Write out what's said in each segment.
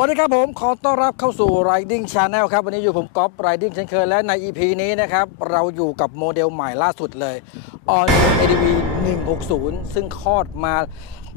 วัสดีครับผมขอต้อนรับเข้าสู่ Riding Channel ครับ วันนี้อยู่ผมก๊อฟ Riding เช่นเคยและใน EP นี้นะครับ เราอยู่กับโมเดลใหม่ล่าสุดเลย On ADV 160 ซึ่งคลอดมา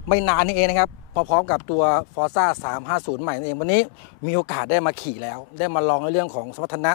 ไม่นานนี่เองนะครับ พร้อมๆกับตัว Forza 350 ใหม่นั่นเอง วันนี้มีโอกาสได้มาขี่แล้ว ได้มาลองในเรื่องของสมรรถนะ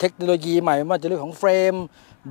เทคโนโลยีใหม่ไม่ว่าจะเรื่องของเฟรม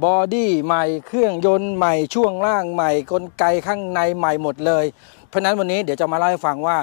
บอดี้ใหม่เครื่องยนต์ใหม่ช่วงล่างใหม่กลไกข้างในใหม่หมดเลย เพราะนั้นวันนี้เดี๋ยวจะมาเล่าให้ฟังว่า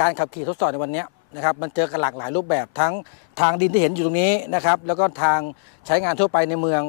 การขับขี่ทดสอบในวันนี้ นะครับมันเจอกันหลากหลายรูปแบบทั้งทางดินที่เห็นอยู่ตรงนี้นะครับแล้วก็ทางใช้งานทั่วไปในเมือง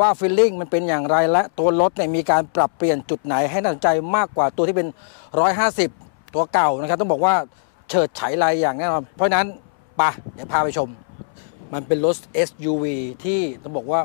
ว่าฟีลลิ่งมันเป็นอย่างไรและตัวรถเนี่ยมีการปรับเปลี่ยนจุดไหนให้น่าสนใจมากกว่าตัวที่เป็น 150 ตัวเก่านะครับ ต้องบอกว่าเฉิดฉายไรอย่างแน่นอนเพราะนั้นไปะเดี๋ยวพาไปชม มันเป็นรถ SUV ที่ต้องบอกว่า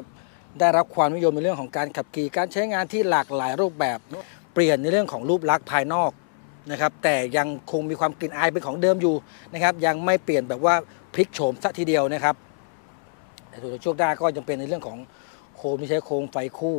ได้รับความนิยมในเรื่องของการขับขี่การใช้งานที่หลากหลายรูปแบบ เปลี่ยนในเรื่องของรูปลักษณ์ภายนอก นะครับแต่ยังคงมีความกลิ่นอายเป็นของเดิมอยู่นะครับยังไม่เปลี่ยนแบบว่าพลิกโฉมซะทีเดียวนะครับแต่ส่วนช่วงหน้าก็ยังเป็นในเรื่องของโคมที่ใช้โคมไฟคู่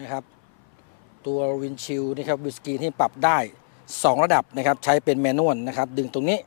นะครับตัววินชิลนะครับวิสกีที่ปรับได้ 2 ระดับนะครับใช้เป็นแมนนวลนะครับดึงตรงนี้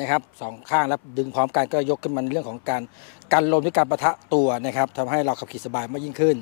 นะครับสองข้างแล้วดึงพร้อมกันก็ยกขึ้นมาในเรื่องของการกันลมด้วยการประทะตัวนะครับทำให้เราขับขี่สบายมากยิ่งขึ้น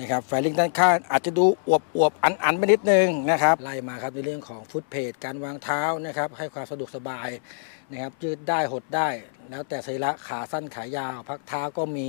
นะครับแฟลิงด้านข้างอาจจะดูอวบอวบอันอันไปนิดนึงนะครับไล่มาครับในเรื่องของฟุตเพจการวางเท้านะครับให้ความสะดวกสบายนะครับยืดได้หดได้ แล้วแต่สรีระขาสั้นขายาว พักเท้าก็มี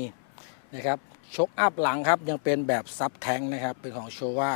นะครับชกอัพหลังครับยังเป็นแบบซับแทงนะครับเป็นของโชว่า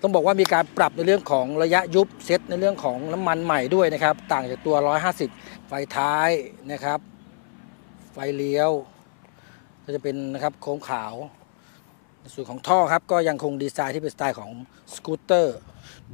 ต้องบอกว่ามีการปรับในเรื่องของระยะยุบเซตในเรื่องของน้ำมันใหม่ด้วยนะครับ ต่างจากตัว 150 ไฟท้ายนะครับ ไฟเลี้ยว ก็จะเป็นนะครับโค้งขาว ส่วนของท่อครับก็ยังคงดีไซน์ที่เป็นสไตล์ของสกูตเตอร์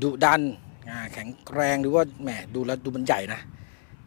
ดุดันแข็งแรงหรือว่าแหมดูแล้วดูมันใหญ่นะ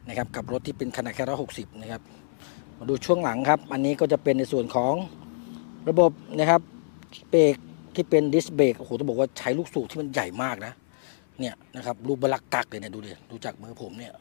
นะครับกับรถที่เป็นขนาดแค่160นะครับมาดูช่วงหลังครับ อันนี้ก็จะเป็นในส่วนของระบบนะครับเบรกที่เป็นดิสเบรกโอ้โหต้องบอกว่าใช้ลูกสูบที่มันใหญ่มากนะเนี่ยนะครับลูกบลักกักเลยเนี่ยดูดิดูจากมือผมเนี่ย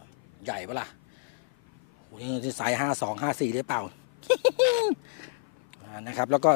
ใหญ่ปะล่ะโอ้โหนี่สายห้าสองห้าสี่ได้เปล่านะครับแล้วก็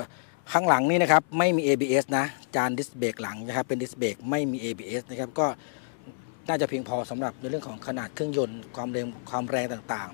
ข้างหลังนี่นะครับไม่มี ABS นะ จานดิสเบรกหลังนะครับเป็นดิสเบรกไม่มี ABS นะครับก็น่าจะเพียงพอสำหรับในเรื่องของขนาดเครื่องยนต์ความเร็วความแรงต่าง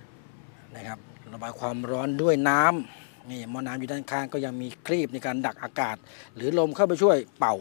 ๆนะครับระบายความร้อนด้วยน้ำนี่มอน้ำอยู่ด้านข้างก็ยังมีครีบในการดักอากาศ หรือลมเข้าไปช่วยเป่า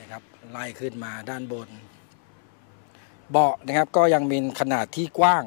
นะครับไล่ขึ้นมาด้านบน เบาะนะครับก็ยังมีขนาดที่กว้าง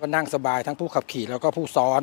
ก็นั่งสบายทั้งผู้ขับขี่แล้วก็ผู้ซ้อน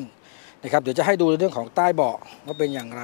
นะครับเดี๋ยวจะให้ดูเรื่องของใต้เบาะว่าเป็นอย่างไร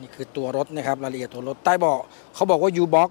นี่คือตัวรถนะครับรายละเอียดตัวรถใต้เบาะเขาบอกว่า U-Box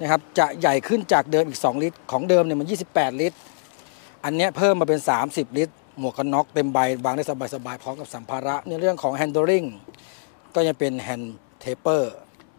นะครับจะใหญ่ขึ้นจากเดิมอีก 2 ลิตร ของเดิมเนี่ยมัน 28 ลิตร อันนี้เพิ่มมาเป็น 30 ลิตร หมวกกันน็อกเต็มใบวางได้สบายๆพร้อมกับสัมภาระในเรื่องของ handling ก็ยังเป็น hand taper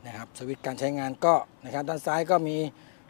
นะครับสวิตช์การใช้งานก็นะครับด้านซ้ายก็มี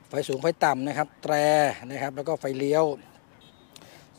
ไฟสูงไฟต่ำนะครับ แตรนะครับแล้วก็ไฟเลี้ยว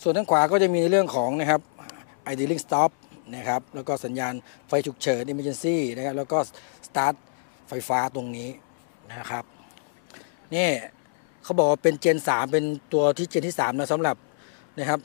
ส่วนด้านขวาก็จะมีในเรื่องของนะครับ idling stop นะครับแล้วก็สัญญาณไฟฉุกเฉิน emergency นะครับแล้วก็ start ไฟฟ้าตรงนี้นะครับนี่เขาบอกว่าเป็นเจน 3 เป็นตัวที่เจนที่3นะสำหรับนะครับ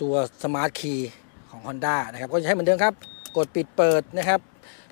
ตัวsmart key ของ Honda นะครับก็จะให้เหมือนเดิมครับ กดปิดเปิดนะครับ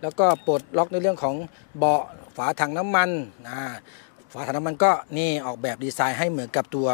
แล้วก็ปลดล็อกในเรื่องของเบาะฝาถังน้ำมันอ่าฝาถังน้ำมันก็นี่ออกแบบดีไซน์ให้เหมือนกับตัว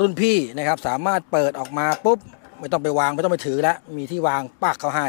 รุ่นพี่นะครับ สามารถเปิดออกมาปุ๊บ ไม่ต้องไปวางไม่ต้องไปถือแล้วมีที่วางปากเขาให้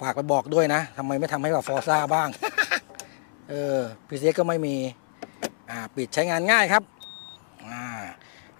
ฝากไปบอกด้วยนะทำไมไม่ทำให้กับ Forza บ้าง เออ PCX ก็ไม่มี อ่าปิดใช้งานง่ายครับ อ่า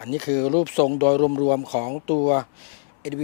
อันนี้คือรูปทรงโดยรวมๆของตัว ADV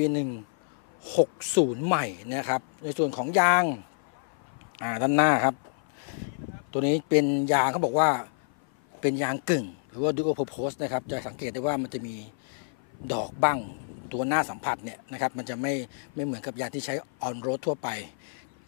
160 ใหม่นะครับ ในส่วนของยาง อ่าด้านหน้าครับ ตัวนี้เป็นยางเขาบอกว่าเป็นยางกึ่ง หรือว่า dual purpose นะครับ จะสังเกตได้ว่ามันจะมีดอกบั้ง ตัวหน้าสัมผัสเนี่ยนะครับมันจะไม่ไม่เหมือนกับยางที่ใช้ on road ทั่วไป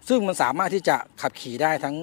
ซึ่งมันสามารถที่จะขับขี่ได้ทั้ง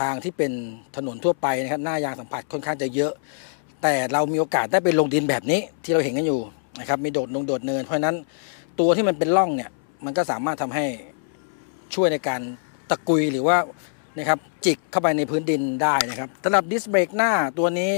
ทางที่เป็นถนนทั่วไปนะครับหน้ายางสัมผัสค่อนข้างจะเยอะ แต่เรามีโอกาสได้ไปลงดินแบบนี้ที่เราเห็นกันอยู่นะครับมีโดดลงโดดเนิน เพราะนั้นตัวที่มันเป็นร่องเนี่ยมันก็สามารถทำให้ช่วยในการตะกุยหรือว่านะครับจิกเข้าไปในพื้นดินได้นะครับสำหรับ disc brake หน้าตัวนี้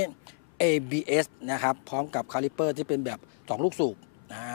ABS นะครับ พร้อมกับคาลิเปอร์ที่เป็นแบบ 2 ลูกสูบ อ่า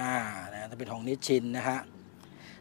นะจะเป็นของ Nissin นะฮะ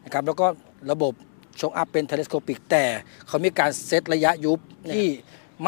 นะครับแล้วก็ระบบโช้คอัพเป็น telescopic แต่เขามีการเซตระยะยุบที่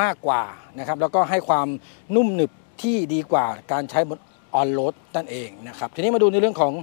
มากกว่านะครับแล้วก็ให้ความนุ่มหนึบที่ดีกว่าการใช้บน on-road นั่นเองนะครับทีนี้มาดูในเรื่องของ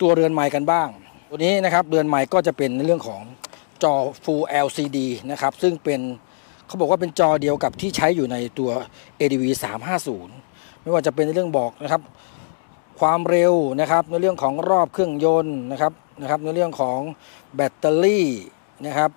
ตัวเรือนไมล์กันบ้าง ตัวนี้นะครับเรือนไมล์ก็จะเป็นในเรื่องของจอ Full LCD นะครับซึ่งเป็นเขาบอกว่าเป็นจอเดียวกับที่ใช้อยู่ในตัว ADV 350 ไม่ว่าจะเป็นในเรื่องบอกนะครับ ความเร็วนะครับ ในเรื่องของรอบเครื่องยนต์นะครับนะครับในเรื่องของแบตเตอรี่นะครับ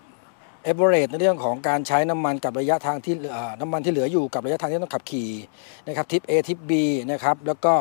เอเวอเรในเรื่องของการใช้น้ำมันกับระยะทางที่น้ำมันที่เหลืออยู่กับระยะทางที่ต้องขับขี่นะครับทิป A ทิป B นะครับแล้วก็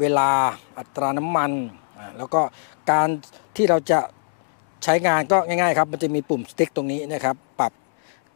เวลาอัตราน้ำมัน แล้วก็การที่เราจะใช้งานก็ง่ายๆครับมันจะมีปุ่ม stick ตรงนี้นะครับปรับ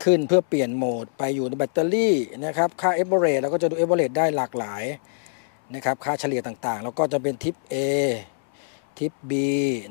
ขึ้นเพื่อเปลี่ยนโหมดไปอยู่ในแบตเตอรี่นะครับค่าเอเวอเรเราก็จะดูเอเวอเรได้หลากหลาย นะครับค่าเฉลี่ยต่างๆ แล้วก็จะเป็นทิป A ทิป B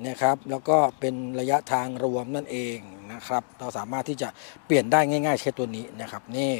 นะครับแล้วก็เป็นระยะทางรวมนั่นเองนะครับเราสามารถที่จะเปลี่ยนได้ง่ายๆ ใช้ตัวนี้นะครับนี่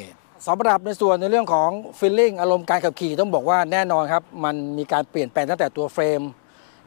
สำหรับในส่วนในเรื่องของ feeling อารมณ์การขับขี่ต้องบอกว่าแน่นอนครับ มันมีการเปลี่ยนแปลงตั้งแต่ตัว frame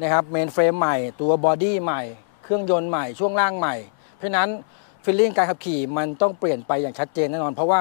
นะครับ main frame ใหม่ตัว body ใหม่ เครื่องยนต์ใหม่ช่วงล่างใหม่ เพราะฉะนั้น feeling การขับขี่มันต้องเปลี่ยนไปอย่างชัดเจนแน่นอน เพราะว่า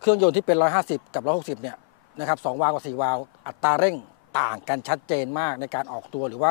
เครื่องยนต์ที่เป็น 150 กับ 160 เนี่ย นะครับสองวาล์วกับสี่วาล์วอัตราเร่งต่างกันชัดเจนมากในการออกตัวหรือว่า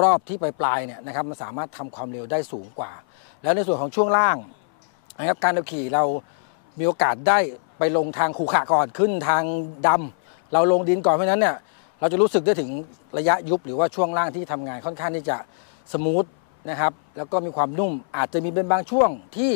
รอบที่ปลายๆเนี่ยนะครับมันสามารถทำความเร็วได้สูงกว่า แล้วในส่วนของช่วงล่างนะครับการขับขี่เรามีโอกาสได้ไปลงทางขูขระก่อนขึ้นทางดำเราลงดินก่อนเพราะฉะนั้นเนี่ยเราจะรู้สึกได้ถึงระยะยุบหรือว่าช่วงล่างที่ทำงานค่อนข้างที่จะsmooth นะครับแล้วก็มีความนุ่มอาจจะมีเป็นบางช่วงที่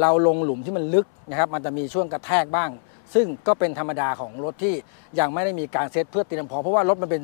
เราลงหลุมที่มันลึกนะครับมันจะมีช่วงกระแทกบ้าง ซึ่งก็เป็นธรรมดาของรถที่ยังไม่ได้มีการเซตเพื่อเตรียมพร้อมเพราะว่ารถมันเป็น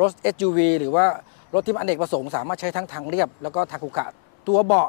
รถ SUV หรือว่ารถที่มันอเนกประสงค์สามารถใช้ทั้งทางเรียบ แล้วก็ทางขรุขระตัวเบาะ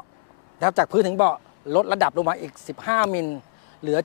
นะครับจากพื้นถึงเบาะลดระดับลงมาอีก 15 มิลเหลือ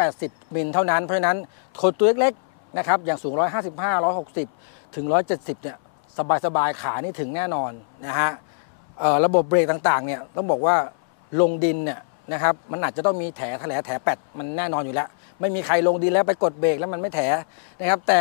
780 มิลเท่านั้น เพราะฉะนั้นคนตัวเล็กๆนะครับอย่างสูง 155 160 ถึง 170 เนี่ยสบายๆ ขานี่ถึงแน่นอนนะฮะระบบเบรกต่างๆเนี่ยต้องบอกว่าลงดินเนี่ย นะครับมันอาจจะต้องมีแถแถลแถแปดมันแน่นอนอยู่แล้ว ไม่มีใครลงดินแล้วไปกดเบรกแล้วมันไม่แถนะครับ แต่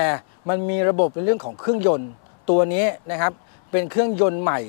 มันมีระบบในเรื่องของเครื่องยนต์ตัวนี้นะครับ เป็นเครื่องยนต์ใหม่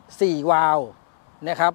4 วาล์วนะครับ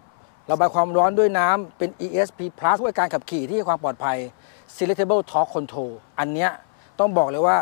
ระบายความร้อนด้วยน้ำเป็น ESP Plus ช่วยการขับขี่ที่ความปลอดภัย Selectable Torque Control อันเนี้ยต้องบอกเลยว่า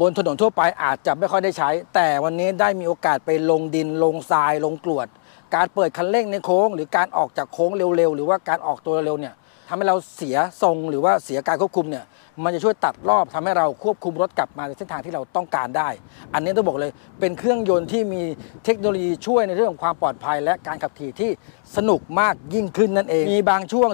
บนถนนทั่วไปอาจจะไม่ค่อยได้ใช้ แต่วันนี้ได้มีโอกาสไปลงดินลงทรายลงกรวด การเปิดคันเร่งในโค้ง หรือการออกจากโค้งเร็วๆ หรือว่าการออกตัวเร็วเนี่ยทำให้เราเสียทรงหรือว่าเสียการควบคุมเนี่ยมันจะช่วยตัดรอบทำให้เราควบคุมรถกลับมาในเส้นทางที่เราต้องการได้ อันนี้ต้องบอกเลยเป็นเครื่องยนต์ที่มีเทคโนโลยีช่วยในเรื่องของความปลอดภัย และการขับขี่ที่สนุกมากยิ่งขึ้นนั่นเอง มีบางช่วง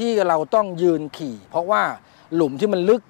ที่เราต้องยืนขี่ เพราะว่าหลุมที่มันลึก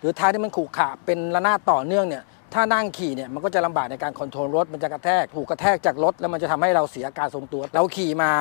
หรือท้ายที่มันขรุขระเป็นระนาดต่อเนื่องเนี่ย ถ้านั่งขี่เนี่ยมันก็จะลำบากในการคอนโทรลรถมันจะกระแทกถูกกระแทกจากรถ แล้วมันจะทำให้เราเสียการทรงตัว เราขี่มา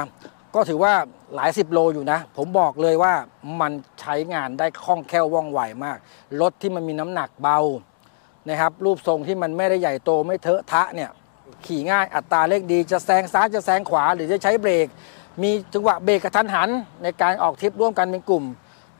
ก็ถือว่าหลายสิบโลอยู่นะ ผมบอกเลยว่ามันใช้งานได้คล่องแคล่วว่องไวมาก รถที่มันมีน้ำหนักเบานะครับรูปทรงที่มันไม่ได้ใหญ่โตไม่เทอะทะเนี่ยขี่ง่ายอัตราเร่งดีจะแซงซ้ายจะแซงขวา หรือจะใช้เบรก มีจังหวะเบรกกระทันหัน ในการออกทริปร่วมกันเป็นกลุ่ม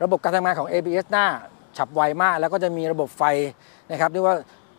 ระบบการทำงานของ ABS หน้า ฉับไวมาก แล้วก็จะมีระบบไฟนะครับเรียกว่า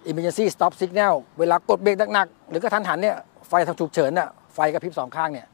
emergency stop signal เวลากดเบรกหนักๆหรือกระทันหันเนี่ยไฟทางฉุกเฉินน่ะไฟกระพริบสองข้างเนี่ย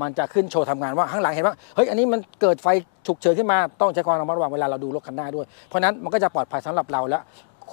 มันจะขึ้นโชว์ทำงานว่าข้างหลังเห็นว่าเฮ้ยอันนี้มันเกิดไฟฉุกเฉินขึ้นมาต้องใช้ความระมัดระวังเวลาเราดูรถคันหน้าด้วย เพราะนั้นมันก็จะปลอดภัยสำหรับเราและ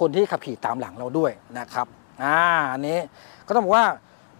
คนที่ขับขี่ตามหลังเราด้วยนะครับอ่าอันนี้ก็ต้องบอกว่า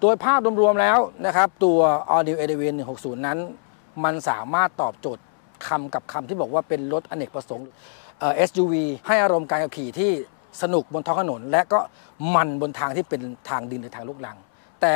โดยภาพรวมๆแล้วนะครับตัว All New ADV 160 นั้น มันสามารถตอบโจทย์คำกับคำที่บอกว่าเป็นรถอเนกประสงค์ SUV ให้อารมณ์การขับขี่ที่ สนุกบนท้องถนน และก็มันบนทางที่เป็นทางดินหรือทางลูกรัง แต่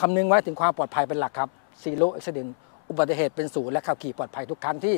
คำนึงไว้ถึงความปลอดภัยเป็นหลักครับ Zero Accident อุบัติเหตุเป็นศูนย์และขับขี่ปลอดภัยทุกครั้งที่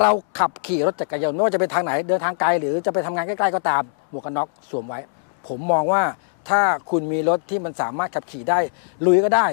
เราขับขี่รถจักรยานไม่ว่าจะเป็นทางไหนเดินทางไกลหรือจะไปทำงานใกล้ๆก็ตามหมวกกันน็อกสวมไว้ ผมมองว่าถ้าคุณมีรถที่มันสามารถขับขี่ได้ ลุยก็ได้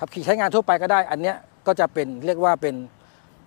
ขับขี่ใช้งานทั่วไปก็ได้ อันเนี้ยก็จะเป็นเรียกว่าเป็น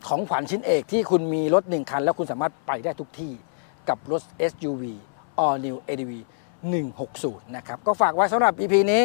ของขวัญชิ้นเอกที่คุณมีรถหนึ่งคัน แล้วคุณสามารถไปได้ทุกที่กับรถ SUV All New ADV 160 นะครับ ก็ฝากไว้สำหรับ EP นี้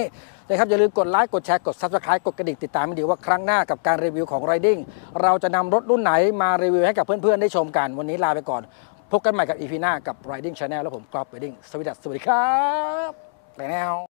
นะครับอย่าลืมกดไลค์กดแชร์กด Subscribe กดกระดิ่งติดตามให้ดีว่าครั้งหน้ากับการรีวิวของ Riding เราจะนำรถรุ่นไหนมารีวิวให้กับเพื่อนๆ ได้ชมกัน วันนี้ลาไปก่อน พบกันใหม่กับ EP หน้ากับ Riding Channel แล้วผมกรอบ Riding สวัสดีครับสวัสดีครับไปแล้ว